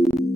you.